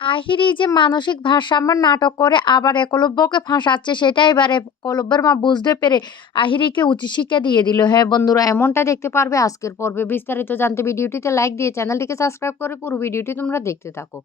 আহিরি যে মানসিক ভারসাম্যের নাটক করে আবার একলব্যকে ফাঁসাচ্ছে, সেটা এবার একলব্যের মা বুঝতে পেরে আহিরিকে উচিত শিক্ষা দিয়ে দিল। হ্যাঁ বন্ধুরা, এমনটা দেখতে পারবে আজকের পর্বে। বিস্তারিত জানতে ভিডিওটিতে লাইক দিয়ে চ্যানেলটিকে সাবস্ক্রাইব করে পুরো ভিডিওটি তোমরা দেখতে থাকো।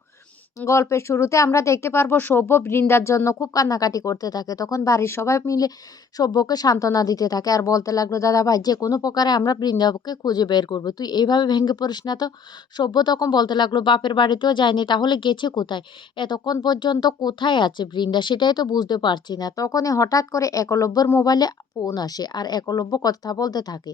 গল্পের শুরুতে আমরা দেখতে পারব সভ্য বৃন্দার জন্য খুব কান্নাকাটি করতে থাকে। তখন বাড়ির সবাই মিলে সভ্যকে সান্ত্বনা দিতে থাকে। আর বলতে লাগল, দাদা ভাই, যে কোনো প্রকারে আমরা বৃন্দাকে খুঁজে বের করব। তুই এইভাবে ভেঙে পড়িস না তো? সভ্য তখন বলতে লাগল, বাপের বাড়িতেও যায়নি, তাহলে গেছে কোথায়? এতক্ষণ পর্যন্ত কোথায় আছে বৃন্দা? সেটাই তো বুঝতে পারছি না। তখনই হঠাৎ করে একলব্যর মোবাইলে ফোন আসে আর একলব্য কথা বলতে থাকে।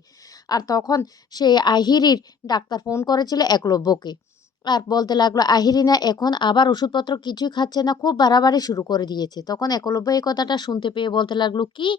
আর তখন সে আহিরির ডাক্তার ফোন করেছিল একলব্যকে। আর বলতে লাগল আহিরিনা এখন আবার ওষুধপত্র কিছুই খাচ্ছে না। খুব বাড়াবাড়ি শুরু করে দিয়েছে। তখন একলব্য এই কথাটা শুনতে পেয়ে বলতে লাগল, কি?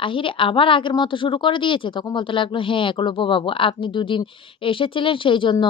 আহিরে আবার আগের মতো শুরু করে দিয়েছে। তখন বলতে লাগল হ্যাঁ একলব্য বাবু, আপনি দুদিন এসেছিলেন সেই জন্য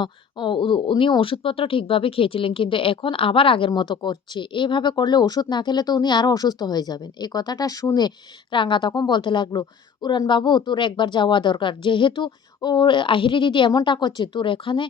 উনি ওষুধপত্র ঠিকভাবে খেয়েছিলেন, কিন্তু এখন আবার আগের মতো করছে। এইভাবে করলে ওষুধ না খেলে তো উনি আরও অসুস্থ হয়ে যাবেন। এই কথাটা শুনে রাঙ্গা তখন বলতে লাগল, উড়ান বাবু, তোর একবার যাওয়া দরকার। যেহেতু ও আহিরি দিদি এমনটা করছে, তোর এখানে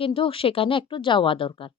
কিন্তু সেখানে একটু যাওয়া দরকার।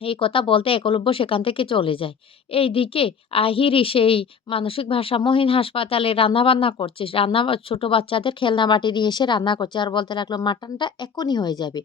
এই কথা বলতে একলব্য সেখান থেকে চলে যায়। এইদিকে আহিরি সেই মানসিক ভারসাম্যহীন হাসপাতালে রান্নাবান্না করছে। রান্না ছোট বাচ্চাদের খেলনা বাটি দিয়ে এসে রান্না করছে। আর বলতে লাগল, মাটনটা এখনই হয়ে যাবে।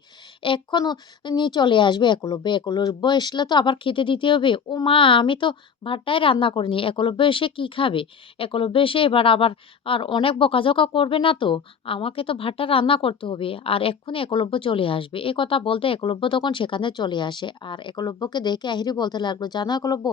এখন নিয়ে চলে আসবে একলব্য। একলব্য এসলে তো আবার খেতে দিতে হবে। ও মা, আমি তো ভাতটাই রান্না করিনি। একলব্য এসে কি খাবে? একলব্য এসে এবার আবার আর অনেক বকাঝকা করবে না তো? আমাকে তো ভাতটা রান্না করতে হবে। আর এক্ষুনি একলব্য চলে আসবে। এ কথা বলতে একলব্য তখন সেখানে চলে আসে। আর একলব্যকে দেখে আহিরি বলতে লাগল, জানো একলব্য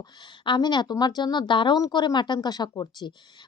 আমি না তোমার জন্য দারুণ করে মাটন কষা করছি।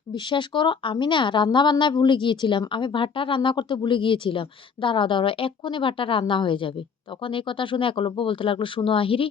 বিশ্বাস করো, আমি না রান্না বান্নায় ভুলে গিয়েছিলাম। আমি ভাতটা রান্না করতে ভুলে গিয়েছিলাম। দাঁড়াও দাঁড়াও, এক্ষুনি ভাতটা রান্না হয়ে যাবে। তখন এই কথা শুনে একলব্য বলতে লাগল, শুনো আহিরি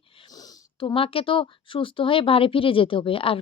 তোমাকে তো সুস্থ হয়ে বাড়ি ফিরে যেতে হবে। আর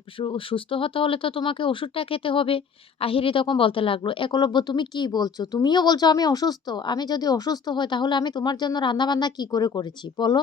সুস্থ হতে হলে তো তোমাকে ওষুধটা খেতে হবে। আহিরি তখন বলতে লাগল একলব্য তুমি কি বলছো? তুমিও বলছো আমি অসুস্থ। আমি যদি অসুস্থ হই, তাহলে আমি তোমার জন্য রান্নাবান্না কি করে করেছি? বলো।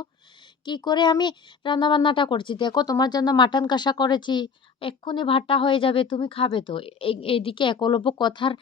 কি করে আমি রান্নাবান্নাটা করছি? দেখো তোমার জন্য মাটন কষা করেছি, এক্ষুনি ভাতটা হয়ে যাবে, তুমি খাবে তো। এইদিকে একলব্য কথার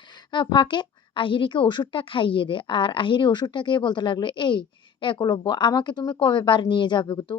ফাঁকে আহিরিকে ওষুধটা খাইয়ে দে। আর আহিরি ওষুধটা খেয়ে বলতে লাগল, এই একলব্য, আমাকে তুমি কবে বার নিয়ে যাবে তো?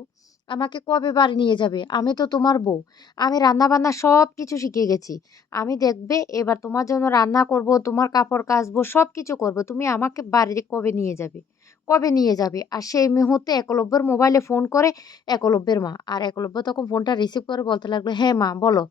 আমাকে কবে বাড়ি নিয়ে যাবে? আমি তো তোমার বউ। আমি রান্না বান্না সব কিছু শিখে গেছি। আমি দেখবে এবার তোমার জন্য রান্না করব, তোমার কাপড় কাচবো সব কিছু করব। তুমি আমাকে বাড়িতে কবে নিয়ে যাবে? কবে নিয়ে যাবে? আর সেই মুহূর্তে একলব্যের মোবাইলে ফোন করে একলব্যের মা। আর একলব্য তখন ফোনটা রিসিভ করে বলতে লাগল হ্যাঁ মা, বলো।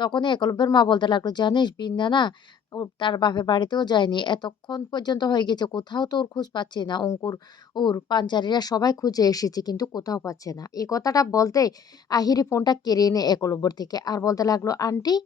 তখনই একলব্যের মা বলতে লাগল, জানিস বিন্দা না তার বাপের বাড়িতেও যায়নি। এতক্ষণ পর্যন্ত হয়ে গেছে, কোথাও তো ওর খোঁজ পাচ্ছে না। অঙ্কুর, ওর পাঞ্চারিরা সবাই খুঁজে এসেছে, কিন্তু কোথাও পাচ্ছে না। এই কথাটা বলতে আহিরি ফোনটা কেড়ে এনে একলব্যর থেকে। আর বলতে লাগল, আন্টি,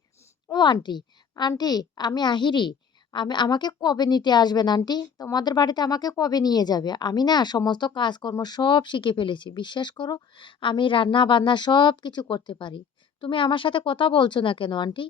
ও আন্টি আন্টি, আমি আহিরি। আমি, আমাকে কবে নিতে আসবেন আন্টি? তোমাদের বাড়িতে আমাকে কবে নিয়ে যাবে? আমি না সমস্ত কাজকর্ম সব শিখে ফেলেছি। বিশ্বাস করো, আমি রান্না বান্না সব কিছু করতে পারি। তুমি আমার সাথে কথা বলছো না কেন আন্টি?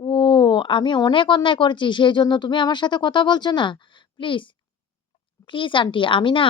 ও, আমি অনেক অন্যায় করেছি, সেই জন্য তুমি আমার সাথে কথা বলছো না? প্লিজ প্লিজ আন্টি, আমি না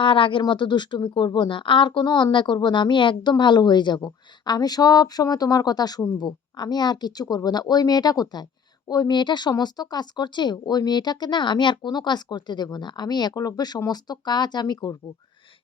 আর আগের মতো দুষ্টুমি করব না, আর কোনো অন্যায় করব না, আমি একদম ভালো হয়ে যাব। আমি সব সময় তোমার কথা শুনব, আমি আর কিচ্ছু করব না। ওই মেয়েটা কোথায়? ওই মেয়েটা সমস্ত কাজ করছে, ওই মেয়েটাকে না আমি আর কোনো কাজ করতে দেব না। আমি একলব্যের সমস্ত কাজ আমি করব।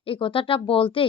এই কথাটা বলতে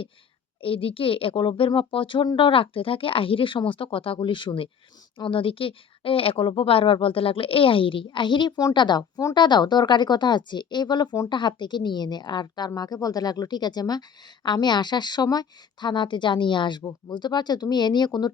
এদিকে একলব্যের মা প্রচণ্ড রাখতে থাকে, আহিরের সমস্ত কথাগুলি শুনে। অন্যদিকে একলব্য বারবার বলতে লাগল, এই আহিরি আহিরি ফোনটা দাও ফোনটা দাও, দরকারি কথা আছে। এই বলে ফোনটা হাত থেকে নিয়ে নে। আর তার মাকে বলতে লাগল, ঠিক আছে মা, আমি আসার সময় থানাতে জানিয়ে আসব। বুঝতে পারছ? তুমি এ নিয়ে কোনো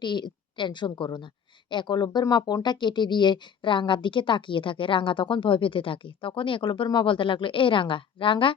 টেনশন করো না। একলব্যের মা, ফোনটা কেটে দিয়ে রাঙ্গার দিকে তাকিয়ে থাকে। রাঙ্গা তখন ভয় পেতে থাকে। তখনই একলব্যের মা বলতে লাগল, এই রাঙ্গা রাঙ্গা,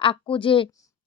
আক্কু যে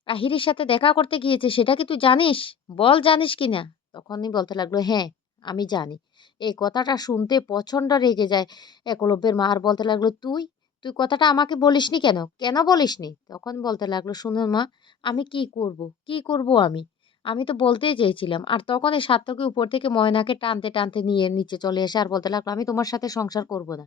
আহিরির সাথে দেখা করতে গিয়েছে, সেটা কি তুই জানিস? বল জানিস কি না? তখনই বলতে লাগল হ্যাঁ আমি জানি। এই কথাটা শুনতে প্রচণ্ড রেগে যায় একলব্যের মা আর বলতে লাগল, তুই তুই কথাটা আমাকে বলিসনি কেন? কেন বলিসনি? তখন বলতে লাগল শুনুন মা, আমি কি করব? কি করব আমি? আমি তো বলতেই চেয়েছিলাম। আর তখন এই সার্থকী উপর থেকে ময়নাকে টানতে টানতে নিয়ে নিচে চলে এসে আর বলতে লাগল, আমি তোমার সাথে সংসার করব না।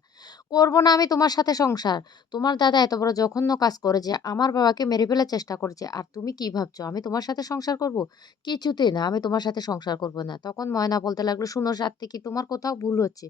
করব না আমি তোমার সাথে সংসার। তোমার দাদা এত বড় জঘন্য কাজ করেছে আমার বাবাকে মেরে ফেলার চেষ্টা করেছে। আর তুমি কি ভাবছ, আমি তোমার সাথে সংসার করব? কিছুতে না, আমি তোমার সাথে সংসার করব না। তখন ময়না বলতে লাগল, শুনো কি তোমার কোথাও ভুল হচ্ছে।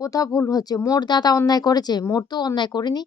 কোথাও ভুল হচ্ছে? মোর দাদা অন্যায় করেছে? মোর তো অন্যায় করিনি?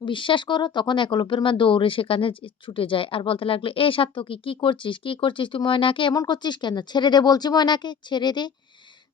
বিশ্বাস করো তখন একলব্যের মা দৌড়ে সেখানে ছুটে যায় আর বলতে লাগল, "এ সাত্তকী কি করছিস? কি করছিস তুই ময়নাকে? এমন করছিস কেন? ছেড়ে দে বলছি ময়নাকে, ছেড়ে দে।"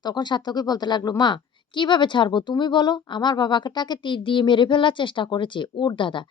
তখন সাত্তকী বলতে লাগল, "মা কীভাবে ছাড়বো তুমি বলো? আমার বাবাটাকে তীর দিয়ে মেরে ফেলার চেষ্টা করেছে ওর দাদা।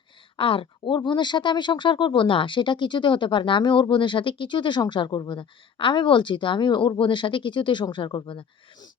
আর ওর বোনের সাথে আমি সংসার করব? না, সেটা কিছুতে হতে পারে না। আমি ওর বোনের সাথে কিছুতে সংসার করব না। আমি বলছি তো আমি ওর বোনের সাথে কিছুতে সংসার করব না।"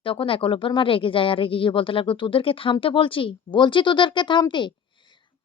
তখন একলব্যের মা রেগে যায় আর রেগে গিয়ে বলতে লাগল, "তোদেরকে থামতে বলছি? বলছি তোদেরকে থামতে।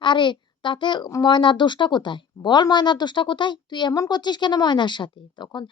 আরে তাতে ময়নার দোষটা কোথায়? বল ময়নার দোষটা কোথায়? তুই এমন করছিস কেন ময়নার সাথে?" তখন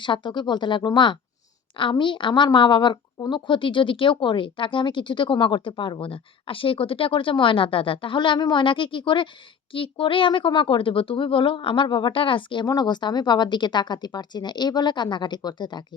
সাত্তকী বলতে লাগল, "মা আমি আমার মা-বাবার কোনো ক্ষতি যদি কেউ করে তাকে আমি কিছুতে ক্ষমা করতে পারব না। আর সেই ক্ষতিটা করেছে ময়নার দাদা। তাহলে আমি ময়নাকে কি করে কি করে আমি ক্ষমা করে দেবো তুমি বলো? আমার বাবাটার আজকে এমন অবস্থা আমি বাবার দিকে তাকাতে পারছি না। এই বলে কান্নাকাটি করতে থাকে।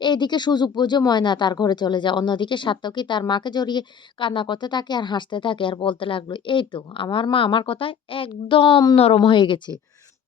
এইদিকে সুযোগ বুঝে ময়না তার ঘরে চলে যায়। অন্যদিকে সাত্তকী তার মাকে জড়িয়ে কান্না করতে থাকে আর হাসতে থাকে আর বলতে লাগল, "এই তো আমার মা আমার কথায় একদম নরম হয়ে গেছে।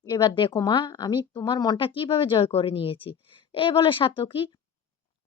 এবার দেখো মা আমি তোমার মনটা কীভাবে জয় করে নিয়েছি।" এই বলে সাত্তকী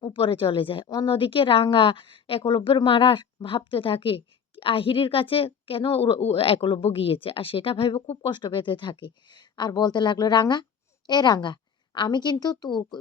উপরে চলে যায়। অন্যদিকে রাঙা একলব্যের মারা ভাবতে থাকে আহিরির কাছে কেন একলব্য গিয়েছে। আর সেটা ভেবে খুব কষ্ট পেতে থাকে। আর বলতে লাগল, "রাঙা, এ রাঙা আমি কিন্তু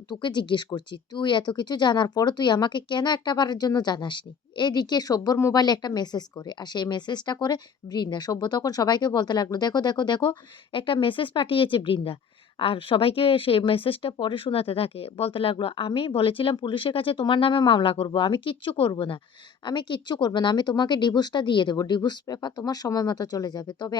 তোকে জিজ্ঞেস করছি। তুই এত কিছু জানার পরও তুই আমাকে কেন একটা বারের জন্য জানাসনি?" এদিকে সভ্যর মোবাইলে একটা মেসেজ করে। আর সেই মেসেজটা করে বৃন্দা। সভ্য তখন সবাইকে বলতে লাগল, "দেখো, দেখো, দেখো একটা মেসেজ পাঠিয়েছে বৃন্দা।" আর সবাইকে সেই মেসেজটা পরে শোনাতে থাকে। বলতে লাগল, "আমি বলেছিলাম পুলিশের কাছে তোমার নামে মামলা করব। আমি কিচ্ছু করব না। আমি কিচ্ছু করব না। আমি তোমাকে ডিভোর্সটা দিয়ে দেবো ডিভোর্স পেপার তোমার সময় মতো চলে যাবে। তবে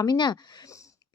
আমি না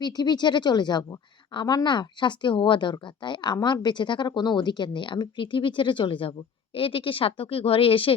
পৃথিবী ছেড়ে চলে যাব। আমার না শাস্তি হওয়া দরকার। তাই আমার বেঁচে থাকার কোনো অধিকার নেই। আমি পৃথিবী ছেড়ে চলে যাব।" এদিকে সার্থকী ঘরে এসে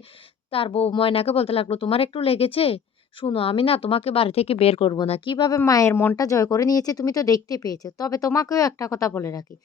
তার বউ ময়নাকে বলতে লাগল, "তোমার একটু লেগেছে? শোনো আমি না তোমাকে বাড়ি থেকে বের করব না। কীভাবে মায়ের মনটা জয় করে নিয়েছে তুমি তো দেখতে পেয়েছ। তবে তোমাকেও একটা কথা বলে রাখি।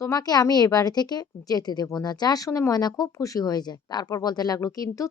তোমাকে আমি এই বাড়ি থেকে যেতে দেব না।" যা শুনে ময়না খুব খুশি হয়ে যায়। তারপর বলতে লাগল, "কিন্তু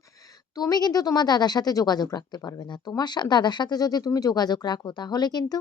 তুমি কিন্তু তোমার দাদার সাথে যোগাযোগ রাখতে পারবে না। তোমার দাদার সাথে যদি তুমি যোগাযোগ রাখো তাহলে কিন্তু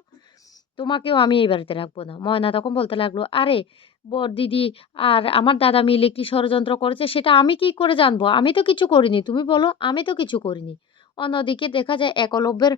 তোমাকেও আমি এই বাড়িতে রাখব না।" ময়না তখন বলতে লাগল, "আরে বর দিদি আর আমার দাদা মিলে কি ষড়যন্ত্র করেছে সেটা আমি কি করে জানব? আমি তো কিছু করিনি। তুমি বলো আমি তো কিছু করিনি।" অন্যদিকে দেখা যায় একলব্যের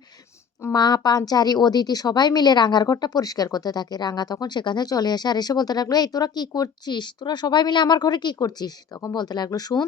মা, পাঞ্চারি, অদিতি সবাই মিলে রাঙার ঘরটা পরিষ্কার করতে থাকে। রাঙা তখন সেখানে চলে আসে আর এসে বলতে লাগল, "এই তোরা কি করছিস? তোরা সবাই মিলে আমার ঘরে কি করছিস?" তখন বলতে লাগল, "শোন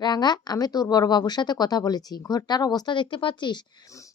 রাঙা আমি তোর বড় বাবুর সাথে কথা বলেছি। ঘরটার অবস্থা দেখতে পাচ্ছিস?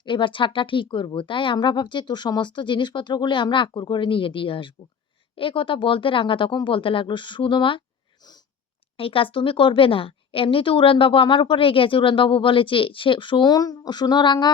এবার ছাদটা ঠিক করব। তাই আমরা ভাবছি তোর সমস্ত জিনিসপত্রগুলো আমরা আকুর করে নিয়ে দিয়ে আসব।" এই কথা বলতে রাঙা তখন বলতে লাগল, শুনো মা এই কাজ তুমি করবে না। এমনিতে উড়ানবাবু আমার উপর রেগে আছে। উড়ানবাবু বলেছে সে শুন শুনো রাঙা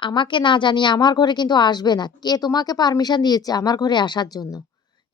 আমাকে না জানিয়ে আমার ঘরে কিন্তু আসবে না। কে তোমাকে পারমিশন দিয়েছে আমার ঘরে আসার জন্য?"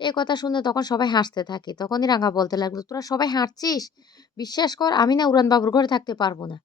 এ কথা শুনে তখন সবাই হাসতে থাকে। তখনই রাঙা বলতে লাগল, "তোরা সবাই হাঁটছিস বিশ্বাস কর আমি না উড়ানবাবুর ঘরে থাকতে পারব না।"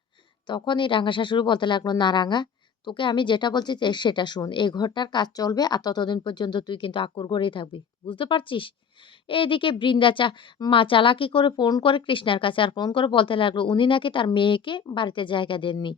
তখনই রাঙা শাশুড়ি বলতে লাগল, "না রাঙা তোকে আমি যেটা বলছি সেটা শোন। এই ঘরটার কাজ চলবে আর ততদিন পর্যন্ত তুই কিন্তু আকুর করেই থাকবি। বুঝতে পারছিস?" এদিকে বৃন্দা চা, মা চালাকি করে ফোন করে কৃষ্ণার কাছে আর ফোন করে বলতে লাগল, উনি নাকি তার মেয়েকে বাড়িতে জায়গা দেননি।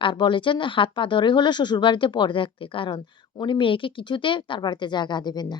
আর বলেছেন, হাত পা ধরে হলো শ্বশুর বাড়িতে পরে থাকতে কারণ উনি মেয়েকে কিছুতে তার বাড়িতে জায়গা দেবেন না।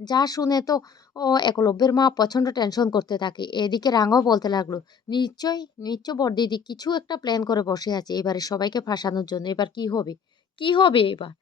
যা শুনে তো ও একলব্যের মা প্রচণ্ড টেনশন করতে থাকে। এদিকে রাঙাও বলতে লাগল, "নিশ্চয়ই, নিশ্চয় বড়দিদি কিছু একটা প্ল্যান করে বসে আছে এবারে সবাইকে ফাঁসানোর জন্য। এবার কি হবে? কি হবে এবার?"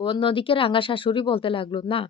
অন্যদিকে রাঙা শাশুড়ি বলতে লাগল, "না,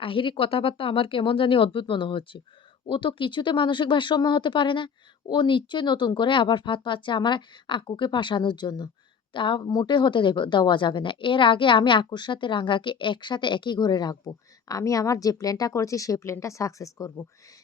আহিরির কথাবার্তা আমার কেমন জানি অদ্ভুত মনে হচ্ছে। ও তো কিছুতে মানসিক ভারসাম্য হতে পারে না। ও নিশ্চয়ই নতুন করে আবার ফাঁদ পাচ্ছে আমার আক্কুকে ফাঁসানোর জন্য। তা মোটে হতে দেব দেওয়া যাবে না। এর আগে আমি আক্কুর সাথে রাঙাকে একসাথে একই ঘরে রাখব। আমি আমার যে প্ল্যানটা করেছি সেই প্ল্যানটা সাকসেস করব।"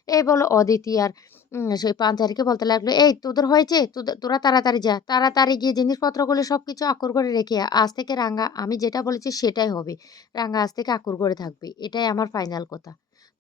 এই বলো অদিতি আর সেই পাঞ্চারিকে বলতে লাগল, "এই তোদের হয়েছে? তোরা তাড়াতাড়ি যা। তাড়াতাড়ি গিয়ে জিনিসপত্রগুলো সব কিছু আক্কুর করে রেখে আজ থেকে রাঙা আমি যেটা বলেছি সেটাই হবে। রাঙা আজ থেকে আক্কুর করে থাকবে। এটাই আমার ফাইনাল কথা।"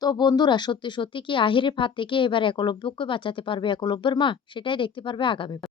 তো বন্ধুরা সত্যি, সত্যি কি আহিরের ফাঁদ থেকে এবার একলব্যকে বাঁচাতে পারবে একলব্যের মা? সেটাই দেখতে পারবে আগামী